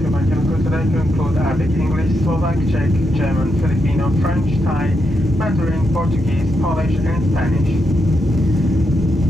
your mechanical today to include Arabic, English, Slovak, Czech, German, Filipino, French, Thai, Mandarin, Portuguese, Polish, and Spanish.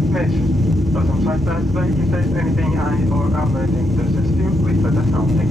Mitch, doesn't flight plan today. If there's anything I or our meeting to assist you, please let us know.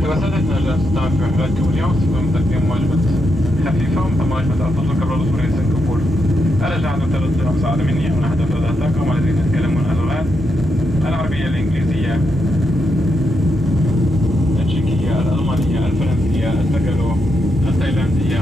وسادتي نرجع نستمع في رحلاتكم اليوم سوف نقدم وجبة خفيفة مثل وجبة أفضل قبل الوصول إلى سنغافورة. أرجع أن تلقوا مساعدة مني من أحد أفراداتكم والذين يتكلمون اللغات العربية الإنجليزية التشيكية الألمانية الفرنسية التاغالوغ التايلاندية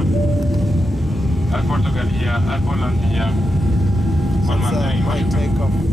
البرتغالية البولندية Since